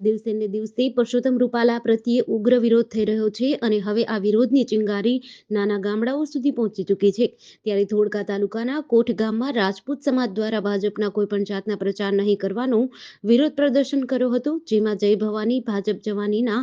દિવસે ને દિવસે પરસોત્તમ રૂપાલા પ્રત્યે ઉગ્ર વિરોધ થઈ રહ્યો છે અને હવે આ વિરોધની ચિંગારી નાના ગામડાઓ સુધી પહોંચી ચૂકી છે. ત્યારે ધોળકા તાલુકાના કોઠ ગામમાં રાજપૂત સમાજ દ્વારા ભાજપના કોઈ પણ જાતના પ્રચાર નહીં કરવાનો વિરોધ પ્રદર્શન કર્યો હતો, જેમાં જય ભવાની, ભાજપ જવાનીના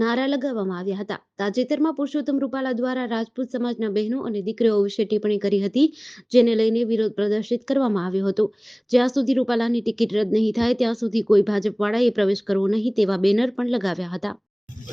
નારા લગાવવામાં આવ્યા હતા. તાજેતરમાં પુરુષોત્તમ રૂપાલા દ્વારા રાજપૂત સમાજના બહેનો અને દીકરીઓ વિશે ટિપ્પણી કરી હતી, જેને લઈને વિરોધ પ્રદર્શિત કરવામાં આવ્યો હતો. જ્યાં સુધી રૂપાલાની ટિકિટ રદ નહીં થાય, ત્યાં સુધી કોઈ ભાજપવાળાએ પ્રવેશ કરવો નહીં તેવા બેનર પણ લગાવ્યા હતા.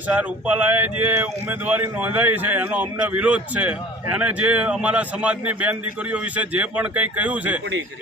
સર રૂપાલાએ જે ઉમેદવારી નોંધાઈ છે, એનો અમને વિરોધ છે. એને જે અમારા સમાજની બેન દીકરીઓ વિશે જે પણ કંઈ કહ્યું છે,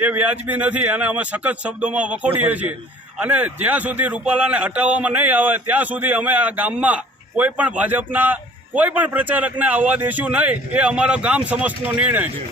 એ વ્યાજબી નથી. એને અમે સખત શબ્દોમાં વખોડીએ છીએ. અને જ્યાં સુધી રૂપાલાને હટાવવામાં નહીં આવે, ત્યાં સુધી અમે આ ગામમાં કોઈ પણ ભાજપના કોઈ પણ પ્રચારકને આવવા દેશું નહીં. એ અમારો ગામ સમસ્તનો નિર્ણય છે.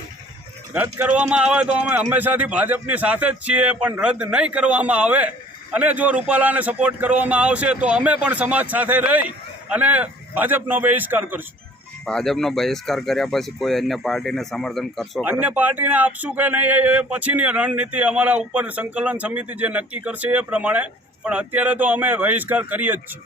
રદ કરવામાં આવે તો અમે હંમેશાથી ભાજપની સાથે જ છીએ, પણ રદ નહીં કરવામાં આવે અને જો રૂપાલાને સપોર્ટ કરવામાં આવશે તો અમે પણ સમાજ સાથે રહી અને ભાજપનો બહિષ્કાર કરશું. ભાજપનો બહિષ્કાર કર્યા પછી કોઈ અન્ય પાર્ટીને સમર્થન કરશો? અન્ય પાર્ટીને આપશું કે નહીં એ- એ પછીની રણનીતિ અમારા ઉપર સંકલન સમિતિ જે નક્કી કરશે એ પ્રમાણે પણ અત્યારે તો અમે બહિષ્કાર કરીએ જ છીએ.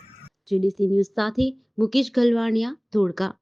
જીડીસી ન્યૂઝ સાથે મુકેશ ગલવાણિયા ધોળકા.